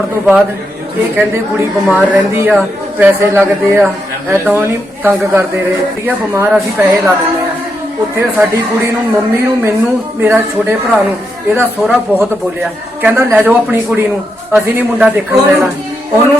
ਹੋਣ ਤੋਂ ਬਾਅਦ ਇਹ ਕਹਿੰਦੇ ਕੁੜੀ ਬਿਮਾਰ ਰਹਿੰਦੀ ਆ ਪੈਸੇ ਲੱਗਦੇ ਆ ਐਦਾਂ ਨਹੀਂ ਤੰਗ ਕਰਦੇ ਰਹੇ। ਠੀਕ ਆ ਬਿਮਾਰ ਅਸੀਂ ਪੈਸੇ ਲਾ ਦਿੰਦੇ ਆ। ਉੱਥੇ ਸਾਡੀ ਕੁੜੀ ਨੂੰ ਮੰਮੀ ਨੂੰ ਮੈਨੂੰ ਮੇਰਾ ਛੋਟੇ ਭਰਾ ਨੂੰ ਇਹਦਾ ਸੋਹਰਾ ਬਹੁਤ ਬੋਲਿਆ। ਕਹਿੰਦਾ ਲੈ ਜਾਓ ਆਪਣੀ ਕੁੜੀ ਨੂੰ ਅਸੀਂ ਨਹੀਂ ਮੁੰਡਾ ਦੇਖਣ ਦੇਣਾ। ਉਹਨੂੰ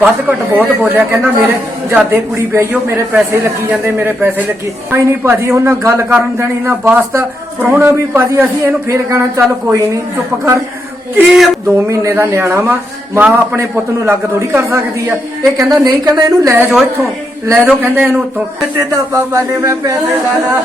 ਵੱਧ ਘੱਟ ਬਹੁਤ ਬੋਲਿਆ। ਕਹਿੰਦਾ ਮੇਰੇ ਜਾਦੇ ਕੁੜੀ ਪਈ ਉਹ ਮੇਰੇ ਪੈਸੇ ਲੱਗੀ ਜਾਂਦੇ ਮੇਰੇ ਪੈਸੇ ਲੱਗੀ। ਆਈ ਨਹੀਂ ਭਾਜੀ ਉਹਨਾਂ ਗੱਲ ਕਰਨ ਦੇਣੀ ਨਾ ਵਾਸਤਾ ਪ੍ਰਾਹੁਣਾ ਵੀ ਭਾਜੀ ਅਸੀਂ ਇਹਨੂੰ ਫੇਰ ਕਹਿਣਾ ਚੱਲ ਕੋਈ ਨਹੀਂ ਚੁੱਪ ਕਰ ਕੀ 2 ਮਹੀਨੇ ਦਾ ਨਿਆਣਾ ਵਾ ਮਾਂ ਆਪਣੇ ਪੁੱਤ ਨੂੰ ਲੱਗ ਥੋੜੀ ਕਰ ਸਕਦੀ ਆ। ਇਹ ਕਹਿੰਦਾ ਨਹੀਂ ਕਹਿੰਦਾ ਇਹਨੂੰ ਲੈ ਜਾਓ ਇੱਥੋਂ। ਲੈ ਜਾਓ ਕਹਿੰਦਾ ਇਹਨੂੰ ਉੱਥੋਂ। ਤੇ ਤਾਂ ਬਾਬਾ ਨੇ ਮੈਂ ਪੈਸੇ ਲਾਣਾ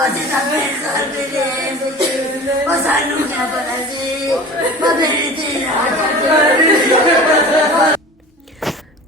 ਅਸੀਂ ਤਾਂ ਕਰਦੇ ਨੇ ਉਹ ਸਾਨੂੰ ਕੀ ਪਤਾ ਸੀ? ਮੈਂ ਮੇਰੀ ਤੇ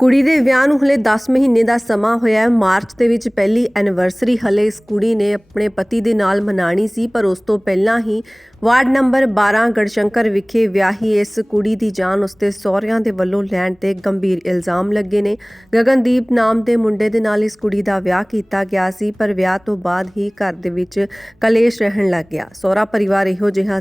ਕੁੜੀ ਦੇ ਵਿਆਹ ਨੂੰ ਹਲੇ 10 ਮਹੀਨੇ ਦਾ ਸਮਾਂ ਹੋਇਆ ਹੈ। ਮਾਰਚ ਦੇ ਵਿੱਚ ਪਹਿਲੀ ਐਨੀਵਰਸਰੀ ਹਲੇ ਇਸ ਕੁੜੀ ਨੇ ਆਪਣੇ ਪਤੀ ਦੇ ਨਾਲ ਮਨਾਣੀ ਸੀ, ਪਰ ਉਸ ਤੋਂ ਪਹਿਲਾਂ ਹੀ ਵਾਰਡ ਨੰਬਰ 12 ਗੜਸ਼ੰਕਰ ਵਿਖੇ ਵਿਆਹੀ ਇਸ ਕੁੜੀ ਦੀ ਜਾਨ ਉਸਦੇ ਸਹੁਰਿਆਂ ਦੇ ਵੱਲੋਂ ਲੈਣ ਤੇ ਗੰਭੀਰ ਇਲਜ਼ਾਮ ਲੱਗੇ ਨੇ। ਗਗਨਦੀਪ ਨਾਮ ਦੇ ਮੁੰਡੇ ਦੇ ਨਾਲ ਇਸ ਕੁੜੀ ਦਾ ਵਿਆਹ ਕੀਤਾ ਗਿਆ ਸੀ, ਪਰ ਵਿਆਹ ਤੋਂ ਬਾਅਦ ਹੀ ਘਰ ਦੇ ਵਿੱਚ ਕਲੇਸ਼ ਰਹਿਣ ਲੱਗ ਗਿਆ। ਸਹੁਰਾ ਪਰਿਵਾਰ ਇਹੋ ਜਿਹਾ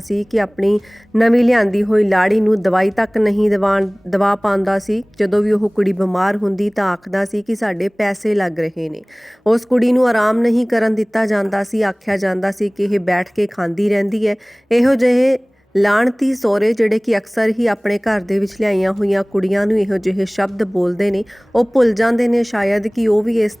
ਸੀ ਕਿ ਆਪਣੀ ਨਵੀਂ ਲਿਆਂਦੀ ਹੋਈ ਲਾੜੀ ਨੂੰ ਦਵਾਈ ਤੱਕ ਨਹੀਂ ਦਿਵਾਣ ਦਵਾ ਪਾਉਂਦਾ ਸੀ। ਜਦੋਂ ਵੀ ਉਹ ਕੁੜੀ ਬਿਮਾਰ ਹੁੰਦੀ ਤਾਂ ਆਖਦਾ ਸੀ ਕਿ ਸਾਡੇ ਪੈਸੇ ਲੱਗ ਰਹੇ ਨੇ। ਉਸ ਕੁੜੀ ਨੂੰ ਆਰਾਮ ਨਹੀਂ ਕਰਨ ਦਿੱਤਾ ਜਾਂਦਾ ਸੀ, ਆਖਿਆ ਜਾਂਦਾ ਸੀ ਕਿ ਇਹ ਬੈਠ ਕੇ ਖਾਂਦੀ ਰਹਿੰਦੀ ਹੈ। ਇਹੋ ਜਿਹੇ ਲਾਣਤੀ ਸੋਰੇ ਜਿਹੜੇ ਕਿ ਅਕਸਰ ਹੀ ਆਪਣੇ ਘਰ ਦੇ ਵਿੱਚ ਲਿਆਈਆਂ ਹੋਈਆਂ ਕੁੜੀਆਂ ਨੂੰ ਇਹੋ ਜਿਹੇ ਸ਼ਬਦ ਬੋਲਦੇ ਨੇ, ਉਹ ਭੁੱਲ ਜਾਂਦੇ ਨੇ ਸ਼ਾਇਦ ਕਿ ਉਹ ਵੀ ਇਸ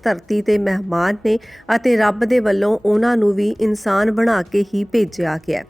ਧਰਤੀ ਤੇ ਮਹਿਮਾਨ ਨੇ ਅਤੇ ਰੱਬ ਦੇ ਵੱਲੋਂ ਉਹਨਾਂ ਨੂੰ ਵੀ ਇਨਸਾਨ ਬਣਾ ਕੇ ਹੀ ਭੇਜਿਆ ਗਿਆ।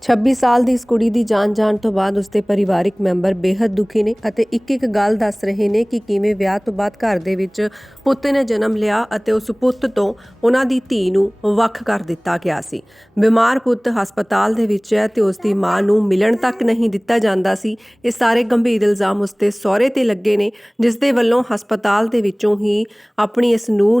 26 ਸਾਲ ਦੀ ਇਸ ਕੁੜੀ ਦੀ ਜਾਨ ਜਾਣ ਤੋਂ ਬਾਅਦ ਉਸਦੇ ਪਰਿਵਾਰਿਕ ਮੈਂਬਰ ਬੇहद ਦੁਖੀ ਨੇ ਅਤੇ ਇੱਕ ਇੱਕ ਗੱਲ ਦੱਸ ਰਹੇ ਨੇ ਕਿ ਕਿਵੇਂ ਵਿਆਹ ਤੋਂ ਬਾਅਦ ਘਰ ਦੇ ਵਿੱਚ ਪੁੱਤ ਨੇ ਜਨਮ ਲਿਆ ਅਤੇ ਉਸ ਪੁੱਤ ਤੋਂ ਉਹਨਾਂ ਦੀ ਧੀ ਨੂੰ ਵੱਖ ਕਰ ਦਿੱਤਾ ਗਿਆ ਸੀ। ਬਿਮਾਰ ਪੁੱਤ ਹਸਪਤਾਲ ਦੇ ਵਿੱਚ ਹੈ ਤੇ ਉਸ ਦੀ ਮਾਂ ਨੂੰ ਮਿਲਣ ਤੱਕ ਨਹੀਂ ਦਿੱਤਾ ਜਾਂਦਾ ਸੀ। ਇਹ ਸਾਰੇ ਗੰਭੀਰ ਇਲਜ਼ਾਮ ਉਸਦੇ ਸਹੁਰੇ ਤੇ ਲੱਗੇ ਨੇ ਜਿਸ ਦੇ ਵੱਲੋਂ ਹਸਪਤਾਲ ਦੇ ਵਿੱਚੋਂ ਹੀ ਆਪਣੀ ਇਸ ਨੂੰਹ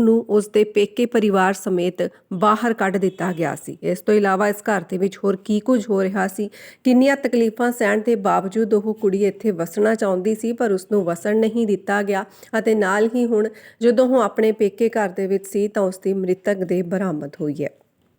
ਨੂੰ ਉਸਦੇ ਪੇਕੇ ਪਰਿਵਾਰ ਸਮੇਤ ਬਾਹਰ ਕੱਢ ਦਿੱਤਾ ਗਿਆ ਸੀ। ਇਸ ਤੋਂ ਇਲਾਵਾ ਇਸ ਘਰ ਦੇ ਵਿੱਚ ਹੋਰ ਕੀ ਕੁਝ ਹੋ ਰਿਹਾ ਸੀ। ਕਿੰਨੀਆਂ ਤਕਲੀਫਾਂ ਸਹਿਣ ਦੇ ਬਾਵਜੂਦ ਉਹ ਕੁੜੀ ਇੱਥੇ ਵਸਣਾ ਚਾਹੁੰਦੀ ਸੀ, ਪਰ ਉਸ ਨੂੰ ਵਸਣ ਨਹੀਂ ਦਿੱਤਾ ਗਿਆ ਅਤੇ ਨਾਲ ਹੀ ਹੁਣ ਜਦੋਂ ਉਹ ਆਪਣੇ ਪੇਕੇ ਘਰ ਦੇ ਵਿੱਚ ਸੀ ਤਾਂ ਉਸ ਦੀ ਮ੍ਰਿਤਕ ਦੇ ਬਰਾਮਦ ਹੋਈ ਹੈ।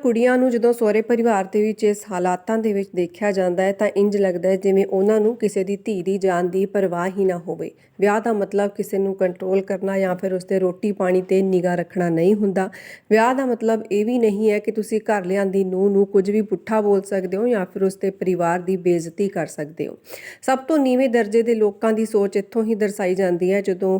ਕੁੜੀਆਂ ਨੂੰ ਜਦੋਂ ਸਹੁਰੇ ਪਰਿਵਾਰ ਦੇ ਵਿੱਚ ਇਸ ਹਾਲਾਤਾਂ ਦੇ ਵਿੱਚ ਦੇਖਿਆ ਜਾਂਦਾ ਹੈ ਤਾਂ ਇੰਜ ਲੱਗਦਾ ਹੈ ਜਿਵੇਂ ਉਹਨਾਂ ਨੂੰ ਕਿਸੇ ਦੀ ਧੀ ਦੀ ਜਾਨ ਦੀ ਪਰਵਾਹ ਹੀ ਨਾ ਹੋਵੇ। ਵਿਆਹ ਦਾ ਮਤਲਬ ਕਿਸੇ ਨੂੰ ਕੰਟਰੋਲ ਕਰਨਾ ਜਾਂ ਫਿਰ ਉਸਦੇ ਰੋਟੀ ਪਾਣੀ ਤੇ ਨਿਗਾਹ ਰੱਖਣਾ ਨਹੀਂ ਹੁੰਦਾ। ਵਿਆਹ ਦਾ ਮਤਲਬ ਇਹ ਵੀ ਨਹੀਂ ਹੈ ਕਿ ਤੁਸੀਂ ਘਰ ਲਿਆਂਦੀ ਨੂੰਹ ਨੂੰ ਕੁਝ ਵੀ ਪੁੱਠਾ ਬੋਲ ਸਕਦੇ ਹੋ ਜਾਂ ਫਿਰ ਉਸਦੇ ਪਰਿਵਾਰ ਦੀ ਬੇਇੱਜ਼ਤੀ ਕਰ ਸਕਦੇ ਹੋ। ਸਭ ਤੋਂ ਨੀਵੇਂ ਦਰਜੇ ਦੇ ਲੋਕਾਂ ਦੀ ਸੋਚ ਇੱਥੋਂ ਹੀ ਦਰਸਾਈ ਜਾਂਦੀ ਹੈ ਜਦੋਂ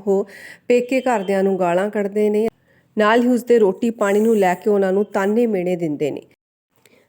ਉਹ ਪੇਕੇ ਘਰਦਿਆਂ ਨੂੰ ਗਾਲਾਂ ਕੱਢਦੇ ਨੇ ਨਾਲ ਹੀ ਉਸਦੇ ਰੋਟੀ ਪਾਣੀ ਨੂੰ ਲੈ ਕੇ ਉਹਨਾਂ ਨੂੰ ਤਾਨੇ ਮੇਣੇ ਦਿੰਦੇ ਨੇ।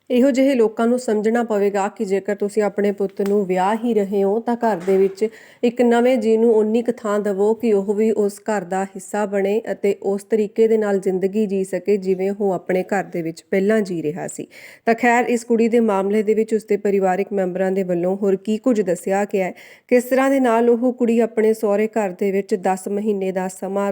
ਇਹੋ ਜਿਹੇ ਲੋਕਾਂ ਨੂੰ ਸਮਝਣਾ ਪਵੇਗਾ ਕਿ ਜੇਕਰ ਤੁਸੀਂ ਆਪਣੇ ਪੁੱਤ ਨੂੰ ਵਿਆਹ ਹੀ ਰਹੇ ਹੋ ਤਾਂ ਘਰ ਦੇ ਵਿੱਚ ਇੱਕ ਨਵੇਂ ਜੀ ਨੂੰ ਉਨੀ ਕੁ ਥਾਂ ਦੇਵੋ ਕਿ ਉਹ ਵੀ ਉਸ ਘਰ ਦਾ ਹਿੱਸਾ ਬਣੇ ਅਤੇ ਉਸ ਤਰੀਕੇ ਦੇ ਨਾਲ ਜ਼ਿੰਦਗੀ ਜੀ ਸਕੇ ਜਿਵੇਂ ਉਹ ਆਪਣੇ ਘਰ ਦੇ ਵਿੱਚ ਪਹਿਲਾਂ ਜੀ ਰਿਹਾ ਸੀ। ਤਾਂ ਖੈਰ, ਇਸ ਕੁੜੀ ਦੇ ਮਾਮਲੇ ਦੇ ਵਿੱਚ ਉਸਦੇ ਪਰਿਵਾਰਿਕ ਮੈਂਬਰਾਂ ਦੇ ਵੱਲੋਂ ਹੋਰ ਕੀ ਕੁਝ ਦੱਸਿਆ ਗਿਆ ਹੈ? ਕਿਸ ਤਰ੍ਹਾਂ ਦੇ ਨਾਲ ਉਹ ਕੁੜੀ ਆਪਣੇ ਸਹੁਰੇ ਘਰ ਦੇ ਵਿੱਚ 10 ਮਹੀਨੇ ਦਾ ਸਮਾਂ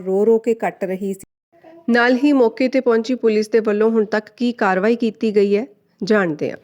ਰੋ ਰੋ ਕੇ ਕੱਟ ਰਹੀ ਸੀ? ਨਾਲ ਹੀ ਮੌਕੇ ਤੇ ਪਹੁੰਚੀ ਪੁਲਿਸ ਦੇ ਵੱਲੋਂ ਹੁਣ ਤੱਕ ਕੀ ਕਾਰਵਾਈ ਕੀਤੀ ਗਈ ਹੈ, ਜਾਣਦੇ ਹਾਂ।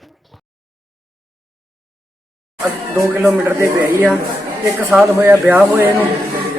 2 ਕਿਲੋਮੀਟਰ ਤੇ ਵਿਆਹੀ ਆ। ਇੱਕ ਸਾਲ ਹੋਇਆ ਵਿਆਹ ਹੋਏ ਨੂੰ।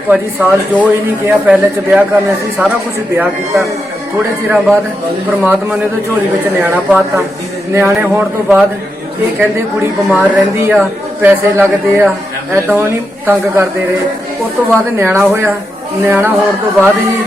ਭਾਜੀ ਸਾਲ ਜੋ ਹੀ ਨਹੀਂ ਗਿਆ ਪਹਿਲੇ ਚ ਵਿਆਹ ਕਰਨਾ ਸੀ, ਸਾਰਾ ਕੁਝ ਵਿਆਹ ਕੀਤਾ। ਥੋੜੇ ਚਿਰਾਂ ਬਾਅਦ ਪ੍ਰਮਾਤਮਾ ਨੇ ਤਾਂ ਝੋਲੀ ਵਿੱਚ ਨਿਆਣਾ ਪਾਤਾ। ਨਿਆਣੇ ਹੋਣ ਤੋਂ ਬਾਅਦ ਇਹ ਕਹਿੰਦੇ ਕੁੜੀ ਬਿਮਾਰ ਰਹਿੰਦੀ ਆ, ਪੈਸੇ ਲੱਗਦੇ ਆ ਐਦਾਂ ਨਹੀਂ ਤੰਗ ਕਰਦੇ ਰਹੇ। ਉਸ ਤੋਂ ਬਾਅਦ ਨਿਆਣਾ ਹੋਇਆ। ਨਿਆਣਾ ਹੋਣ ਤੋਂ ਬਾਅਦ ਹੀ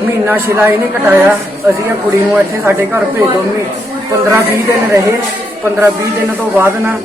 ਮਹੀਨਾ ਸ਼ਿਲਾਈ ਨਹੀਂ ਕਟਾਇਆ। ਅਸੀਂ ਇਹ ਕੁੜੀ ਨੂੰ ਇੱਥੇ ਸਾਡੇ ਘਰ ਭੇਜ ਦੋ ਮੀ 15 20 ਦਿਨ ਰਹੇ। 15 20 ਦਿਨ ਤੋਂ ਬਾਅਦ ਨਾ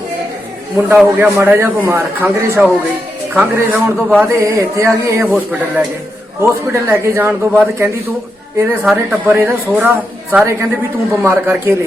ਮੁੰਡਾ ਹੋ ਗਿਆ ਮਾੜਾ ਜਿਹਾ ਬਿਮਾਰ। ਖੰਘ ਰੇਸ਼ਾ ਹੋ ਗਈ। ਖੰਘ ਰੇਸ਼ਾ ਹੋਣ ਤੋਂ ਬਾਅਦ ਇਹ ਇੱਥੇ ਆ ਗਈ ਇਹ ਹਸਪੀਟਲ ਲੈ ਗਏ ਹਸਪੀਟਲ ਲੈ ਕੇ ਜਾਣ ਤੋਂ ਬਾਅਦ ਕਹਿੰਦੀ ਤੂੰ ਇਹਦੇ ਸਾਰੇ ਟੱਬਰ ਇਹਦਾ ਸੋਹਰਾ ਸਾਰੇ ਕਹਿੰਦੇ ਵੀ ਤੂੰ ਬਿਮਾਰ ਕਰਕੇ ਲੈ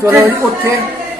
ਚਲੋ ਜੀ ਉੱਥੇ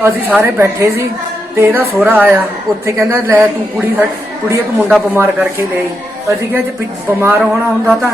ਅਸੀਂ ਸਾਰੇ ਬੈਠੇ ਸੀ ਤੇ ਇਹਦਾ ਸੋਹਰਾ ਆਇਆ। ਉੱਥੇ ਕਹਿੰਦਾ ਲੈ ਤੂੰ ਕੁੜੀ ਕੁੜੀ ਇੱਕ ਮੁੰਡਾ ਬਿਮਾਰ ਕਰਕੇ ਲੈ ਕਿਹਾ ਜੇ ਬਿਮਾਰ ਹੋਣਾ ਹੁੰਦਾ ਤਾਂ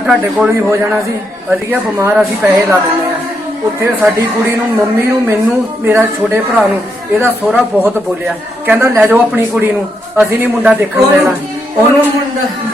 ਤੁਹਾਡੇ ਕੋਲ ਵੀ ਹੋ ਜਾਣਾ ਸੀ। ਅਸੀਂ ਕਿਹਾ ਬਿਮਾਰ ਅਸੀਂ ਪੈਸੇ ਲਾ ਦਿੰਦੇ ਆ ਉੱਥੇ ਸਾਡੀ ਕੁੜੀ ਨੂੰ ਮੰਮੀ ਨੂੰ ਮੈਨੂੰ ਮੇਰਾ ਛੋਟੇ ਭਰਾ ਨੂੰ ਇਹਦਾ ਸੋਹਰਾ ਬਹੁਤ ਬੋਲਿਆ। ਕਹਿੰਦਾ ਲੈ ਜਾਓ ਆਪਣੀ ਕੁੜੀ ਨੂੰ। ਅਸੀਂ ਨਹੀਂ ਮੁੰਡਾ ਦੇਖਣ ਦੇਣਾ। ਉਹਨੂੰ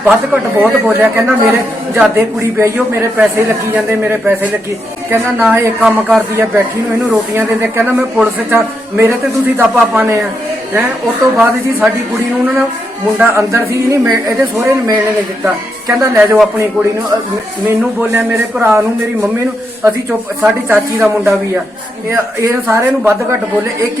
ਵੱਧ ਘੱਟ ਬਹੁਤ ਬੋਲਿਆ, ਕਹਿੰਦਾ ਮੇਰੇ ਜਾਦੇ ਕੁੜੀ ਪਈ ਉਹ ਮੇਰੇ ਪੈਸੇ ਲੱਗੀ ਜਾਂਦੇ, ਮੇਰੇ ਪੈਸੇ ਲੱਗੀ। ਕਹਿੰਦਾ, ਨਾ, ਇਹ ਕੰਮ ਕਰਦੀ ਆ, ਬੈਠੀ ਨੂੰ ਇਹਨੂੰ ਰੋਟੀਆਂ ਦੇ ਕਹਿੰਦਾ, ਮੈਂ ਪੁਲਿਸ ਚ ਮੇਰੇ ਤੇ ਤੁਸੀਂ ਦਾਪਾ ਪਾਣੇ ਆ। ਹੈ ਉਸ ਤੋਂ ਬਾਅਦ ਜੀ ਸਾਡੀ ਕੁੜੀ ਨੂੰ ਉਹਨਾਂ ਨੇ ਮੁੰਡਾ ਅੰਦਰ ਸੀ, ਨਹੀਂ ਮਿਲ- ਇਹਦੇ ਸਹੁਰੇ ਨੇ ਮਿਲਣ ਨਹੀਂ ਦਿੱਤਾ। ਕਹਿੰਦਾ ਲੈ ਜਾਓ ਆਪਣੀ ਕੁੜੀ ਨੂੰ ਮ- ਮੈਨੂੰ ਬੋਲਿਆ ਮੇਰੇ ਭਰਾ ਨੂੰ ਮੇਰੀ ਮੰਮੀ ਨੂੰ ਅਸੀਂ ਚੁੱਪ ਸਾਡੀ ਚਾਚੀ ਦਾ ਮੁੰਡਾ ਵੀ ਆ। ਇਹ ਇਹ ਸਾਰੇ ਨੂੰ ਵੱਧ ਘੱਟ ਬੋਲੇ। ਇੱਕ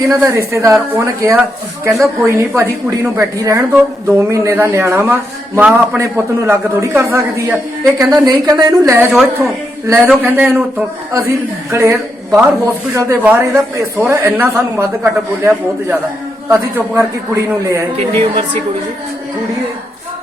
ਇਹਨਾਂ ਦਾ ਰਿਸ਼ਤੇਦਾਰ ਉਹਨੇ ਕਿਹਾ ਕਹਿੰਦਾ ਕੋਈ ਨਹੀਂ ਭਾਜੀ ਕੁੜੀ ਨੂੰ ਬੈਠੀ ਰਹਿਣ ਦੋ 2 ਮਹੀਨੇ ਦਾ ਨਿਆਣਾ ਵਾ ਮਾਂ ਆਪਣੇ ਪੁੱਤ ਨੂੰ ਲੱਗ ਥੋੜੀ ਕਰ ਸਕਦੀ ਆ। ਇਹ ਕਹਿੰਦਾ ਨਹੀਂ ਕਹਿੰਦਾ ਇਹਨੂੰ ਲੈ ਜਾਓ ਇੱਥੋਂ ਲੈ ਜਾਓ ਕਹਿੰਦੇ ਇਹਨੂੰ ਉੱਥੋਂ। ਅਸੀਂ ਗਲੇ ਬਾਹਰ ਹਸਪੀਟਲ ਦੇ ਬਾਹਰ ਇਹਦਾ ਸਹੁਰਾ ਇੰਨਾ ਸਾਨੂੰ ਵੱਧ ਘੱਟ ਬੋਲਿਆ ਬਹੁਤ ਜ਼ਿਆਦਾ। ਅਸੀਂ ਚੁੱਪ ਕਰਕੇ ਕੁੜੀ ਨੂੰ ਲੈ ਆਏ। ਕਿੰਨੀ ਉਮਰ ਸੀ ਕੁੜੀ ਦੀ? ਕੁੜੀ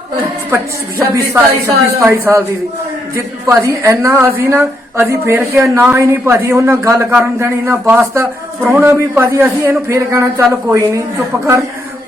26 27 ਸਾਲ ਦੀ ਸੀ। ਜੇ ਭਾਜੀ ਇੰਨਾ ਅਸੀਂ ਨਾ ਅਸੀਂ ਫੇਰ ਕੇ ਨਾ ਹੀ ਨਹੀਂ ਭਾਜੀ ਉਹਨਾਂ ਗੱਲ ਕਰਨ ਦੇਣੀ ਨਾ ਵਾਸਤਾ। ਪ੍ਰਾਹੁਣਾ ਵੀ ਭਾਜੀ ਅਸੀਂ ਇਹਨੂੰ ਫੇਰ ਕਹਿਣਾ ਚੱਲ ਕੋਈ ਨਹੀਂ ਚੁੱਪ ਕਰ।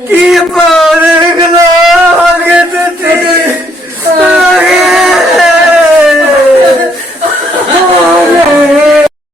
ਕੀ ਪਾਰੇ ਗਲਾ ਕੇ ਤੇ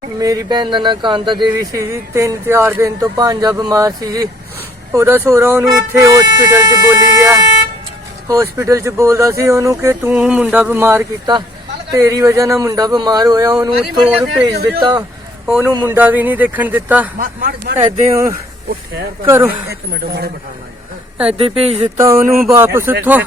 ਮੇਰੀ ਭੈਣ ਦਾ ਨਾਂ ਕਾਂਤਾ ਦੇਵੀ ਸੀ ਜੀ ਤਿੰਨ ਚਾਰ ਦਿਨ ਤੋਂ ਭਾਂਜਾ ਬਿਮਾਰ ਸੀ ਜੀ। ਉਹਦਾ ਸੋਹਰਾ ਉਹਨੂੰ ਉੱਥੇ ਹਸਪੀਟਲ 'ਚ ਬੋਲੀ ਗਿਆ। ਹਸਪੀਟਲ 'ਚ ਬੋਲਦਾ ਸੀ ਉਹਨੂੰ ਕਿ ਤੂੰ ਮੁੰਡਾ ਬਿਮਾਰ ਕੀਤਾ। ਤੇਰੀ ਵਜ੍ਹਾ ਨਾਲ ਮੁੰਡਾ ਬਿਮਾਰ ਹੋਇਆ ਉਹਨੂੰ ਉੱਥੋਂ ਉਹਨੂੰ ਭੇਜ ਦਿੱਤਾ। ਉਹਨੂੰ ਮੁੰਡਾ ਵੀ ਨਹੀਂ ਦੇਖਣ ਦਿੱਤਾ। ਐਦੇ ਕਰੋ ਐਦੇ ਭੇਜ ਦਿੱਤਾ ਉਹਨੂੰ ਵਾਪਸ ਉੱਥੋਂ।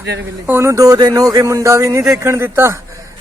ਉਹਨੂੰ 2 ਦਿਨ ਹੋ ਗਏ ਮੁੰਡਾ ਵੀ ਨਹੀਂ ਦੇਖਣ ਦਿੱਤਾ।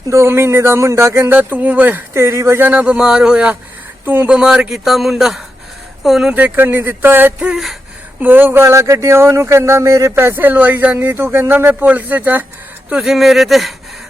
2 ਮਹੀਨੇ ਦਾ ਮੁੰਡਾ ਕਹਿੰਦਾ ਤੂੰ ਤੇਰੀ ਵਜ੍ਹਾ ਨਾਲ ਬਿਮਾਰ ਹੋਇਆ। ਤੂੰ ਬਿਮਾਰ ਕੀਤਾ ਮੁੰਡਾ। ਉਹਨੂੰ ਦੇਖਣ ਨਹੀਂ ਦਿੱਤਾ ਇੱਥੇ। ਬਹੁਤ ਗਾਲਾਂ ਕੱਢੀਆਂ, ਉਹਨੂੰ ਕਹਿੰਦਾ, ਮੇਰੇ ਪੈਸੇ ਲਵਾਈ ਜਾਨੀ, ਤੂੰ ਕਹਿੰਦਾ, ਮੈਂ ਪੁਲਿਸ 'ਚ ਆ। ਤੁਸੀਂ ਮੇਰੇ ਤੇ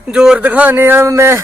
ਜ਼ੋਰ ਦਿਖਾਣੇ ਆ, ਮੈਂ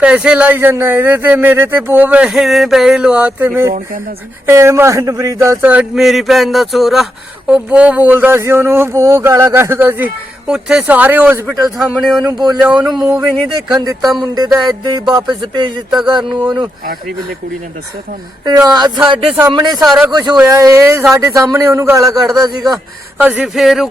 ਪੈਸੇ ਲਾਈ ਜਾਂਦਾ ਇਹਦੇ ਤੇ ਮੇਰੇ ਤੇ ਬਹੁਤ ਪੈਸੇ ਇਹਦੇ ਪੈਸੇ ਲਵਾਤੇ ਕੌਣ ਕਹਿੰਦਾ ਸੀ? ਇਹ ਮਨਪ੍ਰੀਤ ਦਾ ਮੇਰੀ ਭੈਣ ਦਾ ਸੋਹਰਾ ਉਹ ਬਹੁਤ ਬੋਲਦਾ ਸੀ ਉਹਨੂੰ ਬਹੁਤ ਗਾਲਾਂ ਕੱਢਦਾ ਸੀ। ਉੱਥੇ ਸਾਰੇ ਹਸਪੀਟਲ ਸਾਹਮਣੇ ਉਹਨੂੰ ਬੋਲਿਆ ਉਹਨੂੰ ਮੂੰਹ ਵੀ ਨਹੀਂ ਦੇਖਣ ਦਿੱਤਾ ਮੁੰਡੇ ਦਾ ਏਦਾਂ ਹੀ ਵਾਪਸ ਭੇਜ ਦਿੱਤਾ ਘਰ ਨੂੰ ਉਹਨੂੰ। ਆਖਰੀ ਵੇਲੇ ਕੁੜੀ ਨੇ ਦੱਸਿਆ ਤੁਹਾਨੂੰ? ਤੇ ਆ ਸਾਡੇ ਸਾਹਮਣੇ ਸਾਰਾ ਕੁਝ ਹੋਇਆ ਇਹ ਸਾਡੇ ਸਾਹਮਣੇ ਉਹਨੂੰ ਗਾਲਾਂ ਕੱਢਦਾ ਸੀਗਾ। ਅਸੀਂ ਫੇਰ ਉਹ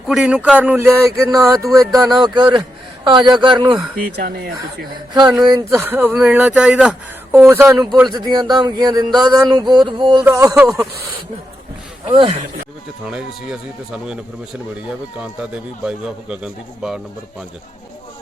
ਕੁੜੀ ਨੂੰ ਘਰ ਨੂੰ ਲਿਆਏ ਕਿ ਨਾ ਤੂੰ ਏਦਾਂ ਨਾ ਕਰ। ਆ ਜਾ ਘਰ ਨੂੰ। ਕੀ ਚਾਹਨੇ ਆ ਤੁਸੀਂ ਹੁਣ? ਸਾਨੂੰ ਇਨਸਾਫ ਮਿਲਣਾ ਚਾਹੀਦਾ। ਉਹ ਸਾਨੂੰ ਪੁਲਿਸ ਦੀਆਂ ਧਮਕੀਆਂ ਦਿੰਦਾ ਸਾਨੂੰ ਬਹੁਤ ਬੋਲਦਾ। ਉਹ ਇਹਦੇ ਵਿੱਚ ਥਾਣੇ 'ਚ ਸੀ ਅਸੀਂ ਤੇ ਸਾਨੂੰ ਇਨਫੋਰਮੇਸ਼ਨ ਮਿਲੀ ਹੈ ਵੀ Kanta Devi wife of Gagandeep ward number 5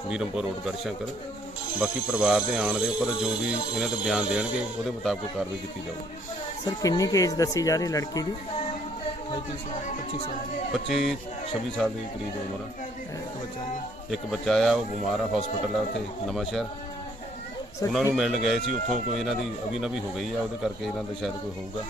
Veerampur road Garhshankar. ਬਾਕੀ ਪਰਿਵਾਰ ਦੇ ਆਣ ਦੇ ਉੱਪਰ ਜੋ ਵੀ ਇਹਨਾਂ ਤੇ ਬਿਆਨ ਦੇਣਗੇ ਉਹਦੇ ਮੁਤਾਬਕ ਕਾਰਵਾਈ ਕੀਤੀ ਜਾਊਗੀ। ਸਰ ਕਿੰਨੀ ਕੇਜ ਦੱਸੀ ਜਾ ਰਹੀ ਲੜਕੀ ਦੀ? 25 26 ਸਾਲ ਦੀ ਕਰੀਬ ਉਮਰ ਹੈ। ਇੱਕ ਬੱਚਾ ਆ ਉਹ ਬਿਮਾਰ ਆ ਹਸਪੀਟਲ ਆ ਉੱਥੇ ਨਵਾਂ ਸ਼ਹਿਰ। ਉਹਨਾਂ ਨੂੰ ਮਿਲਣ ਗਏ ਸੀ ਉੱਥੋਂ ਕੋਈ ਇਹਨਾਂ ਦੀ ਅਭੀ ਨਵੀ ਹੋ ਗਈ ਆ ਉਹਦੇ ਕਰਕੇ ਇਹਨਾਂ ਦਾ ਸ਼ਾਇਦ ਕੋਈ ਹੋਊਗਾ।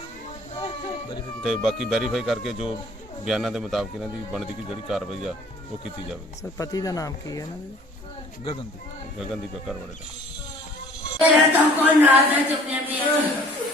ਤੇ ਬਾਕੀ ਵੈਰੀਫਾਈ ਕਰਕੇ ਜੋ ਬਿਆਨਾਂ ਦੇ ਮੁਤਾਬਕ ਇਹਨਾਂ ਦੀ ਬਣਦੀ ਕੀ ਜਿਹੜੀ ਕਾਰਵਾਈ ਆ ਉਹ ਕੀਤੀ ਜਾਵੇਗੀ। ਸਰ ਪਤੀ ਦਾ ਨਾਮ ਕੀ ਹੈ ਇਹਨਾਂ ਦੇ? ਗਗਨਦੀਪ। ਘਰ ਵਾਲੇ ਦਾ। ਤੇਰਾ ਤਾਂ ਕੋਈ ਨਾਲ ਨਾ ਚੁੱਕਿਆ ਪਿਆ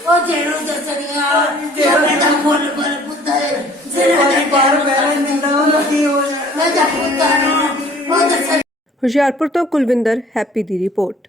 ਉਹ ਜਿਹੜੂ ਦੱਸਣੀਆਂ ਜਿਹੜਾ ਤਾਂ ਫੁੱਲ ਫੁੱਲ ਪੁੱਤਰ ਜਿਹੜਾ ਬਾਹਰ ਬੈਠਾ ਮਿਲਦਾ ਉਹ ਕੀ ਹੋ ਜਾਣਾ। ਮੈਂ ਤਾਂ ਪੁੱਤਾਂ ਨੂੰ ਉਹ ਦੱਸਣ ਹੁਸ਼ਿਆਰਪੁਰ ਤੋਂ ਕੁਲਵਿੰਦਰ ਹੈਪੀ ਦੀ ਰਿਪੋਰਟ।